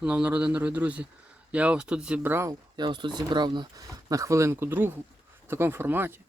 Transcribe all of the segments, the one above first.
Шановні родини, дорогі друзі, я ось тут зібрав, я ось тут зібрав на, на хвилинку другу в такому форматі.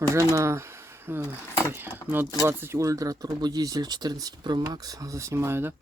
Вже на е, Note 20 Ultra Turbo Diesel 14 Pro Max заснімаю, да?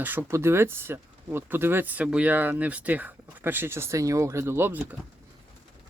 Е, щоб подивитися, от подивитися, бо я не встиг в першій частині огляду лобзика.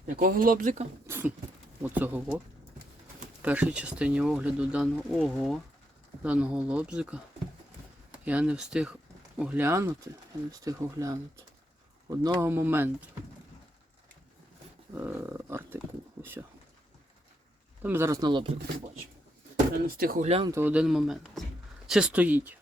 Якого лобзика? Оцього. В першій частині огляду даного ого, даного лобзика. Я не встиг оглянути, я не встиг оглянути. Одного моменту. Е, артикул. Усе. Та ми зараз на лобзику побачимо. Я не встиг оглянути один момент. Чи стоїть?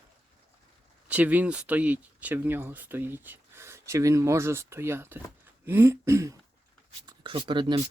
Чи він стоїть, чи в нього стоїть, чи він може стояти. Якщо перед ним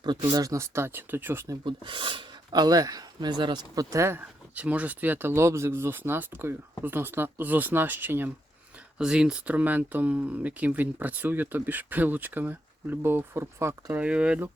протилежна стать, то чого ж не буде. Але ми зараз про те, чи може стояти лобзик з оснасткою, з, осна- з оснащенням, з інструментом, яким він працює, тобі ж пилочками любого форм-фактора я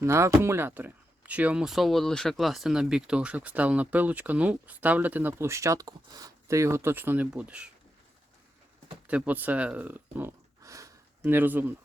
на акумуляторі. Чи його мусово лише класти на бік, того що вставлена пилочка, ну, ставляти на площадку, ти його точно не будеш. Типу, це ну, нерозумно.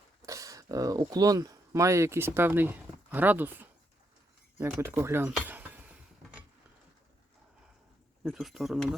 Е, уклон має якийсь певний градус. Як ви тако глянете. Не в ту сторону, да?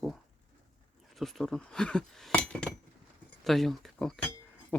О, в ту сторону. Та йолки-палки. О.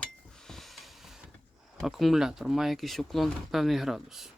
Акумулятор має якийсь уклон, певний градус.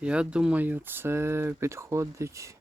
Я думаю, це підходить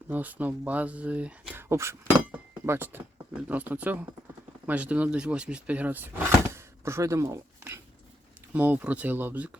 відносно бази. В общем, бачите, відносно цього. Майже 90 десь 85 градусів. Про що йде мова? Мова про цей лобзик.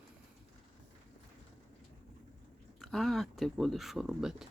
А, ти будеш що робити?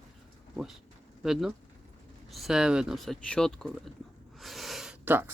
Ось. Видно? Все видно, все чітко видно. Так.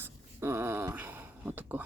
Отако.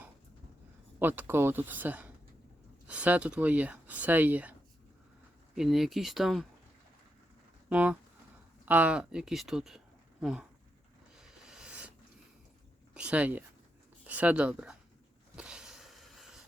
Отако тут все. Все тут є, все є. І не якийсь там. О. А якийсь тут. О. Все є. Все добре.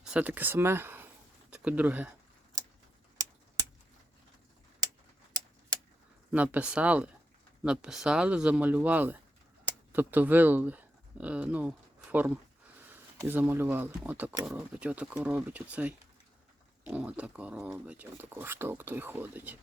Все таке саме, таке друге. Написали, написали, замалювали. Тобто вилили е, ну, форм і замалювали. Отако робить, отако робить оцей. Отако робить, отако штовк той ходить.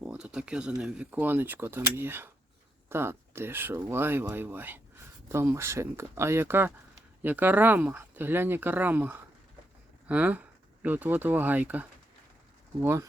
От таке за ним віконечко там є. Та ти що, вай, вай, вай. Там машинка. А яка, яка рама? Ти глянь, яка рама. А? І от от гайка. Во.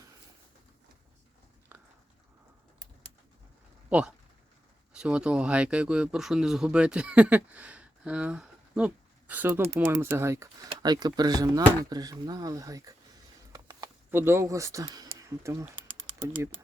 О! Всього того гайка, яку я прошу не згубити. Ну, все одно, по-моєму, це гайка. Гайка пережимна, не пережимна, але гайка. Подовгоста і тому подібне.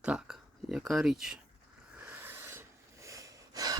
Так, яка річ?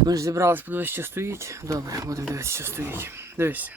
Ми ж зібрались подивитися, що стоїть. Добре, будемо дивитися, що стоїть. Дивись.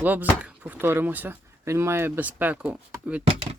Лобзик, повторимося. Він має безпеку від.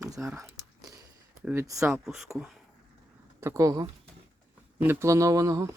Зараз. Від запуску такого непланованого.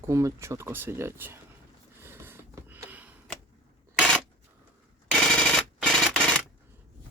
Куми чітко сидять.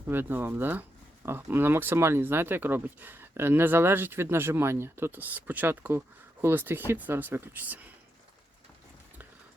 Видно вам, да? А, на максимальній, знаєте, як робить? Е, Не залежить від нажимання. Тут спочатку холостий хід, зараз виключиться.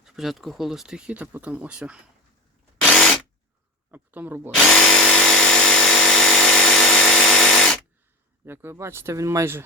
Спочатку холостий хід, а потім ось. А потім робота. Як ви бачите, він майже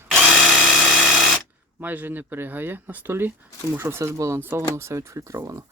майже не пригає на столі, тому що все збалансовано, все відфільтровано.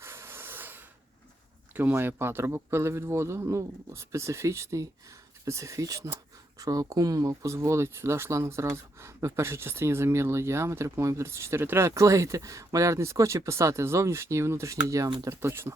Має патрубок пилевідводу, ну, специфічний, специфічно. Якщо кум дозволить, сюди шланг зразу. Ми в першій частині замірили діаметр, по-моєму, 34. Треба клеїти малярний скотч і писати зовнішній і внутрішній діаметр. Точно.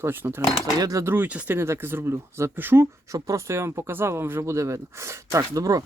Точно треба написати. Я для другої частини так і зроблю. Запишу, щоб просто я вам показав, вам вже буде видно. Так, добро.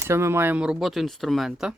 Все ми маємо роботу інструмента.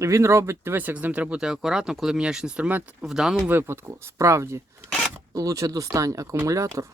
Він робить, дивись, як з ним треба бути акуратно, коли міняєш інструмент. В даному випадку, справді, лучше достань акумулятор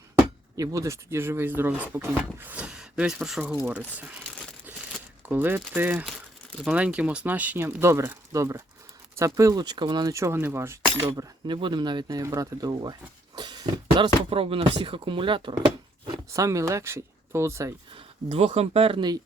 і будеш тоді живий, здоровий, спокійний. Дивись, про що говориться. Коли ти з маленьким оснащенням. Добре, добре. Ця пилочка, вона нічого не важить. Добре, не будемо навіть неї брати до уваги. Зараз попробую на всіх акумуляторах. Самий легший то оцей. 2-амперний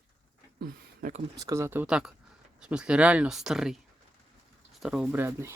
як вам сказати, отак. В смислі, реально старий. Старообрядний.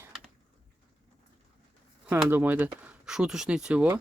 Ха, думаєте, шуточний цього.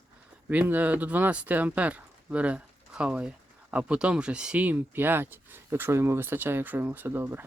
Він е, до 12 ампер бере, хаває. А потім вже 7, 5, якщо йому вистачає, якщо йому все добре.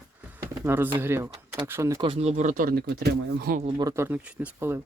На розігрів. Так що не кожен лабораторник витримає. Мого лабораторник чуть не спалив.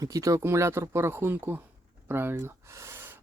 Який то акумулятор по рахунку? Правильно.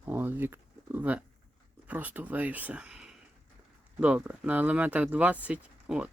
О, вік... В. Просто В і все. Добре. На елементах 20. От.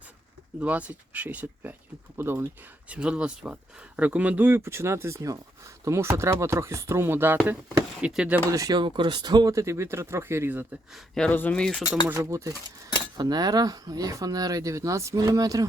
2065. Він побудований. 720 Вт. Рекомендую починати з нього. Тому що треба трохи струму дати. І ти, де будеш його використовувати, тобі треба трохи різати. Я розумію, що це може бути фанера. Ну, Є фанера і 19 мм,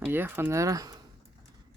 а є фанера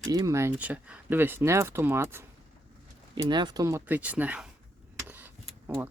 і менше. Дивись, не автомат і не автоматичне. От.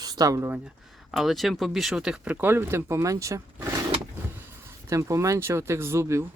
Вставлювання. Але чим побільше тих приколів, тим поменше. Тим поменше отих зубів.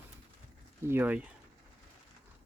Йой.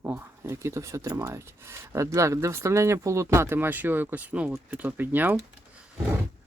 О, які то все тримають. Е, Для, для вставляння полотна ти маєш його якось, ну, от підняв,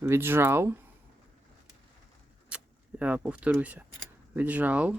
віджав. Я повторюся. Віджав.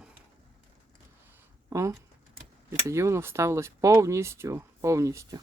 О. І тоді воно вставилось повністю. Повністю.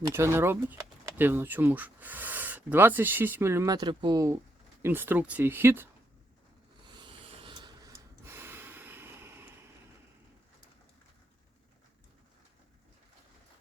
Нічого не робить? Дивно, чому ж? 26 мм по інструкції хід.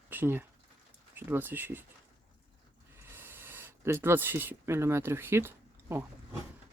Чи ні? Чи 26? Десь 26 мм хід. О.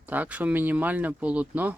Так що мінімальне полотно,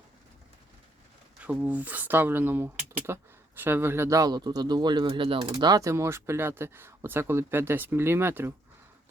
щоб в вставленому тут ще виглядало, тут доволі виглядало. Да, ти можеш пиляти, оце коли 5-10 мм,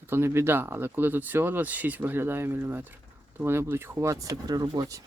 то, не біда, але коли тут всього 26 виглядає мм, то вони будуть ховатися при роботі.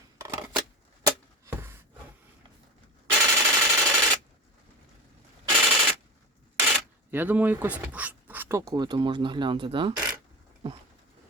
Я думаю, якось пош- поштоковито можна глянути, да? О,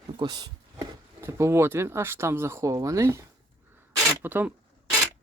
якось. Типу, от він аж там захований. А потім,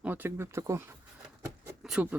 от якби б таку цю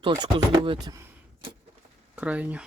точку зловити. Крайню.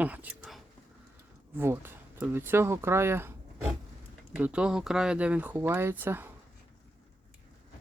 О, типу. Вот. То від цього края до того краю, де він ховається.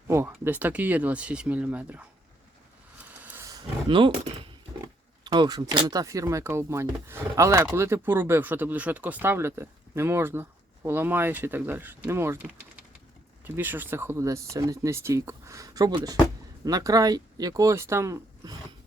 О, десь так і є 26 мм. Ну, в общем, це не та фірма, яка обманює. Але коли ти поробив, що ти будеш отко ставляти, не можна. Поламаєш і так далі. Не можна. Тим більше ж це холодець, це не, не стійко. Що будеш? На край якогось там.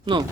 Ну,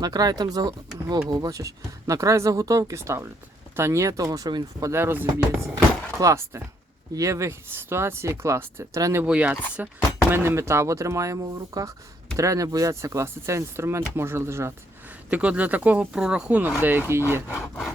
на край там заго... Ого, бачиш. На край заготовки ставляти. Та ні, того, що він впаде, розіб'ється. Класти. Є вихід з ситуації класти. Треба не боятися. Ми не метаво тримаємо в руках. Треба не боятися класти. Цей інструмент може лежати. Тільки для такого прорахунок деякий є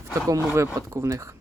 в такому випадку в них.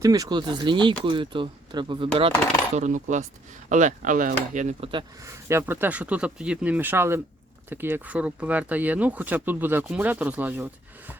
Тим більше, коли ти з лінійкою, то треба вибирати, яку сторону класти. Але, але, але, я не про те. Я про те, що тут б тоді б не мішали, такі як в шуруповерта є. Ну, хоча б тут буде акумулятор зладжувати.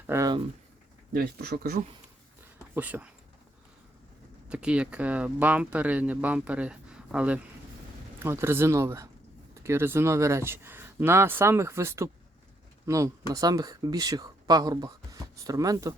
Ем, дивись, про що кажу. Ось. Такі як е, бампери, не бампери, але от резинове. Такі резинові речі. На самих виступ, ну, на самих більших пагорбах інструменту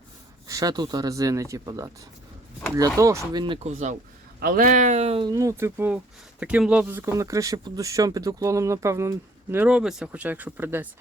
ще тут резини, типу, дати. Для того, щоб він не ковзав. Але, ну, типу, таким лобзиком на криші під дощом, під уклоном, напевно, не робиться, хоча якщо придеться.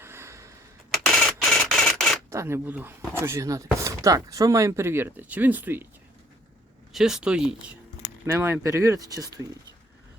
Та не буду чужі гнати. Так, що маємо перевірити? Чи він стоїть? Чи стоїть? Ми маємо перевірити, чи стоїть.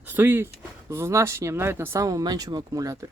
Стоїть з означенням навіть на самому меншому акумуляторі.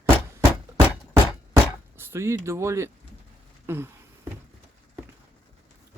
Стоїть доволі.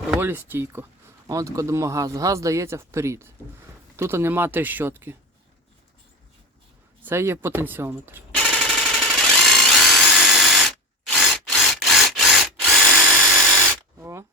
Доволі стійко. Воно тако до газу. Газ дається вперед. Тут нема трещотки. Це є потенціометр. О.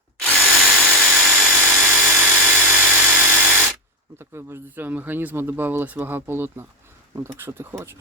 Вибач, до цього механізму додавалась вага полотна. Ну так що ти хочеш.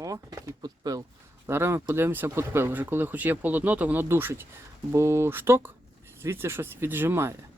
О. Який подпил. Зараз ми подивимося подпил. Вже коли хоч є полотно, то воно душить. Бо шток звідси щось віджимає.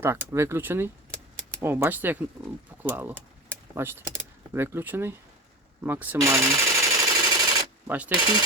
Так, виключений. О, бачите, як поклало. Бачите? Виключений. Максимально. Бачите, який?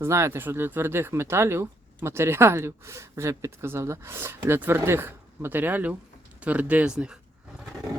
Знаєте, що для твердих металів, матеріалів, вже підказав, да? для твердих матеріалів, твердизних,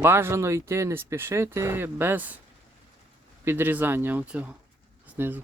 бажано йти, не спішити без підрізання оцього знизу.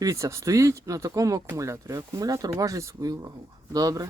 Дивіться, стоїть на такому акумуляторі. Акумулятор важить свою вагу. Добре.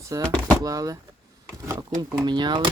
Все, склали. Акум поміняли.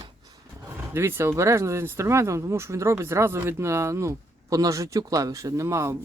Дивіться, обережно з інструментом, тому що він робить зразу від ну, по нажиттю клавіші. Нема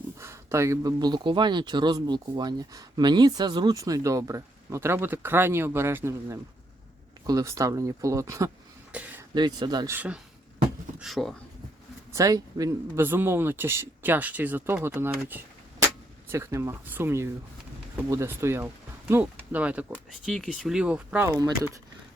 так, якби, блокування чи розблокування. Мені це зручно і добре. Ну, треба бути крайні обережним з ним, коли вставлені полотна. Дивіться далі. Що? Цей він безумовно тяж, тяжчий за того, то навіть цих нема сумнівів, що буде стояв. Ну, давай так. Стійкість вліво-вправо ми тут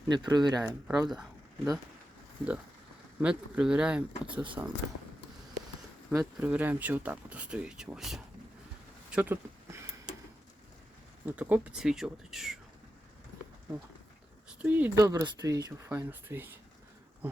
не перевіряємо, правда? Да? Да. Ми перевіряємо оце саме. Ми перевіряємо, чи отак от стоїть. Ось. Що тут? Ну тако підсвічувати чи що? Стоїть, добре стоїть, файно стоїть. О.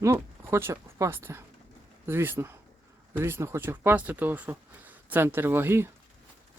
Ну, хоче впасти. Звісно. Звісно, хоче впасти, тому що центр ваги,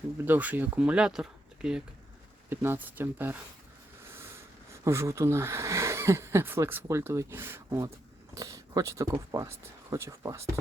довший акумулятор, такий як 15 ампер. Жовтуна флексвольтовий. От. Хоче тако впасти. Хоче впасти.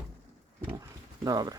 О, добре.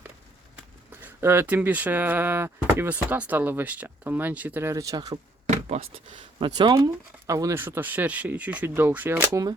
Е, тим більше е, і висота стала вища, то менший треба речах, щоб впасти. На цьому, а вони що то ширші і чуть-чуть довші акуми.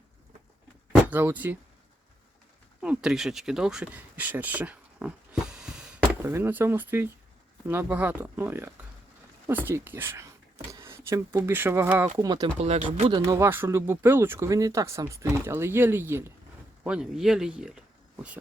За оці. Ну, трішечки довші і ширше. О. То він на цьому стоїть набагато. Ну як? Ну, стійкіше. Чим побільше вага акума, тим полегше буде. Но вашу любу пилочку він і так сам стоїть, але єлі-єлі. Поняв? Єлі-єлі. Ось.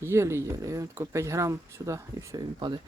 Єлі-єлі. Він тако 5 грам сюди і все, він падає.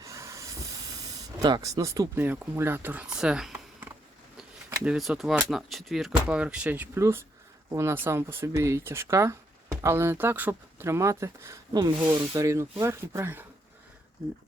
Так, наступний акумулятор це 900 ватна четвірка Power Exchange Plus. Вона сама по собі і тяжка, але не так, щоб тримати. Ну, ми говоримо за рівну поверхню, правильно?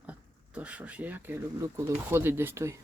А то що ж, як я люблю, коли входить десь той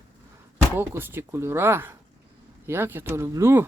фокус ті кольора. Як я то люблю.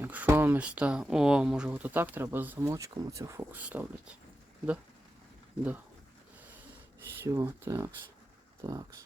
Якщо ми став... О, може от так треба з замочком оце фокус ставити. Да? Да. Все, такс. Такс.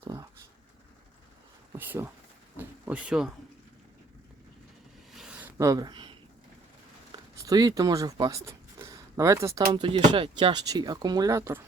Такс. Ось. Ось. Добре. Стоїть, то може впасти. Давайте ставимо тоді ще тяжчий акумулятор.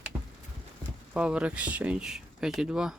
Power Exchange 5.2.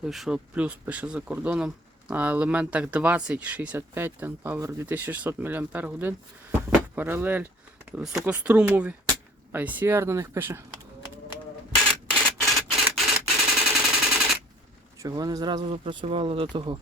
Той, що плюс пише за кордоном. На елементах 2065 ten Power 2600 мАч в паралель. Високострумові. ICR на них пише. Чого не зразу запрацювало до того?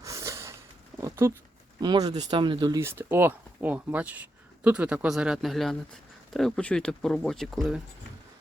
Отут може десь там не долізти. О, о, бачиш? Тут ви тако заряд не глянете. Та ви почуєте по роботі, коли він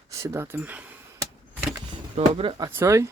сідатиме. Добре, а цей?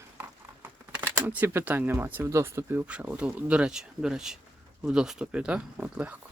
Ну, ці питань нема, це в доступі взагалі. От, до речі, до речі, в доступі, так? От легко.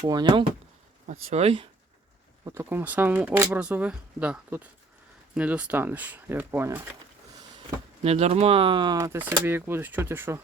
Поняв. А цей? По такому самому образу ви. Да, тут не достанеш, я поняв. Не дарма ти собі як будеш чути, що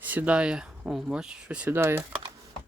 сідає. О, бачиш, що сідає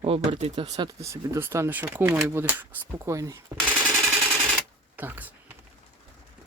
оберти та все, то ти собі достанеш акума і будеш спокійний. Так.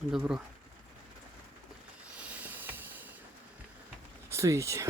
Добро. Стоїть.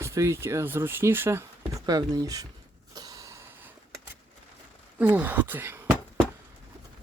Стоїть е, зручніше впевненіше. Ух ти.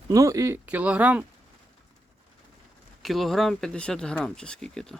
Ну і кілограм. Кілограм 50 грам, чи скільки то.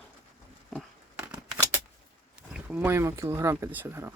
По-моєму, кілограм 50 грам.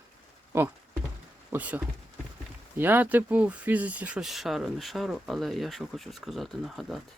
О, ось. Я, типу, в фізиці щось шару, не шару, але я що хочу сказати, нагадати.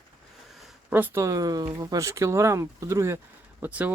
Просто, е, по-перше, кілограм, по-друге, оце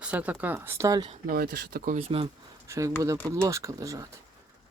все така сталь. Давайте ще таку візьмемо, що як буде подложка лежати,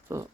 то.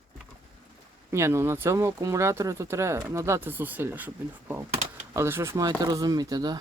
Ні, ну на цьому акумуляторі то треба надати зусилля, щоб він впав. Але що ж маєте розуміти, да?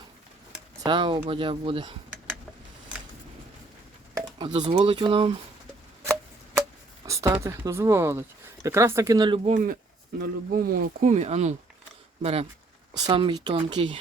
Ця ободя буде. Дозволить вона вам стати? Дозволить. Якраз таки на любому, на любому акумі, а ну, беремо самий тонкий.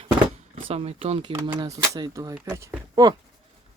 Самий тонкий в мене за цей 2,5. О!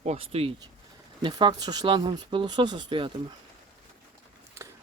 О, стоїть. Не факт, що шлангом з пилососа стоятиме.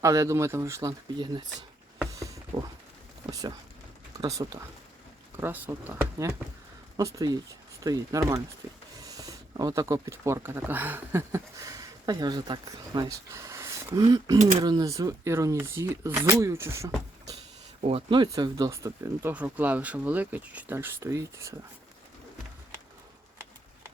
Але я думаю, там вже шланг підігнеться. О, Ось. о. Красота. Красота. Ні? Ну стоїть, стоїть, нормально стоїть. Отако підпорка така. Та я вже так, знаєш. Іронізу, іронізую чи що. От, ну і це в доступі. Ну то, що клавіша велика, чуть далі стоїть і все.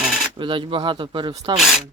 О, видать, багато перевставили.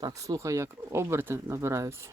Так, слухай, як оберти набираються.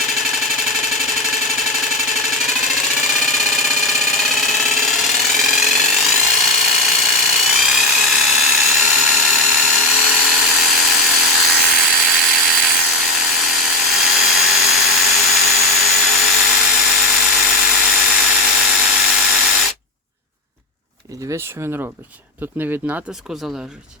Дивись, що він робить. Тут не від натиску залежить,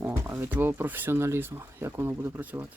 о, а від твого професіоналізму, як воно буде працювати.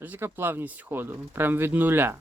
Ось яка плавність ходу, прям від нуля.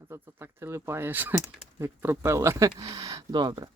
А то, так ти липаєш, як пропелер. Добре.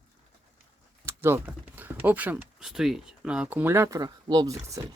Добре. В общем, стоїть на акумуляторах лобзик цей.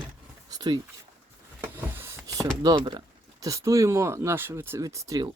Стоїть. Все, добре. Тестуємо наш відстріл.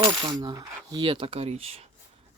Опана, є така річ.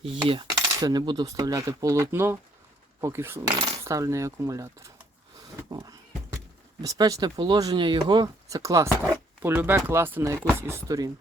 Є. Все, не буду вставляти полотно, поки вс- вставлений акумулятор. О. Безпечне положення його це класти. Полюбе класти на якусь із сторін.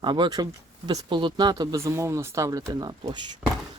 Або якщо без полотна, то безумовно ставляти на площу.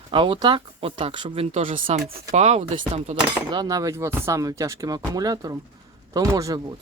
А отак, отак, щоб він теж сам впав, десь там туди-сюди, навіть от з самим тяжким акумулятором, то може бути.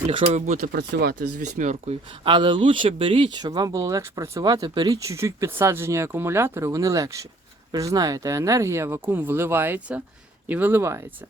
Якщо ви будете працювати з вісьмеркою. Але лучше беріть, щоб вам було легше працювати, беріть чуть-чуть підсаджені акумулятори, вони легші. Ви ж знаєте, енергія, вакуум вливається і виливається.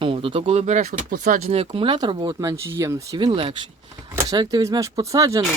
О, то, коли береш от підсаджений акумулятор, бо от менші ємності, він легший. А ще як ти візьмеш підсаджений,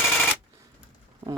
о,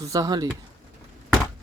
взагалі.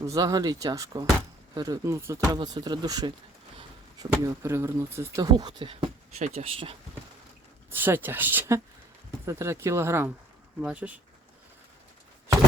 Взагалі тяжко. Пере... Ну, це треба це треба душити, щоб його перевернути. Ух ти, ще тяжче. Ще тяжче. Це треба кілограм. Бачиш?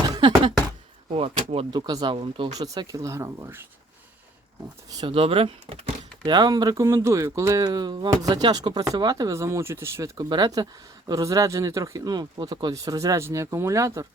От, от, доказав вам того, що це кілограм важить. От, все добре. Я вам рекомендую, коли вам затяжко працювати, ви замучуєтесь швидко, берете розряджений трохи, ну, десь розряджений акумулятор,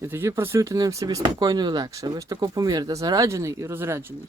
і тоді працюєте ним собі спокійно і легше. Ви ж тако поміряєте, заряджений і розряджений.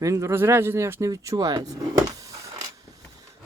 Він розряджений аж не відчувається.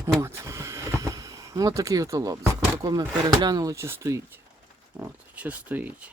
От. Ось такий от лобзик. Тако ми переглянули, чи стоїть. От, чи стоїть.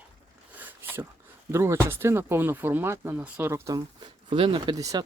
Все. Друга частина повноформатна на 40 там, хвилин на 50.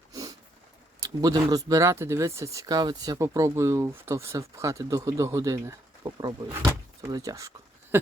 Будемо розбирати, дивитися, цікавитися. Я попробую в то все впхати до, до години. Попробую. Це буде тяжко.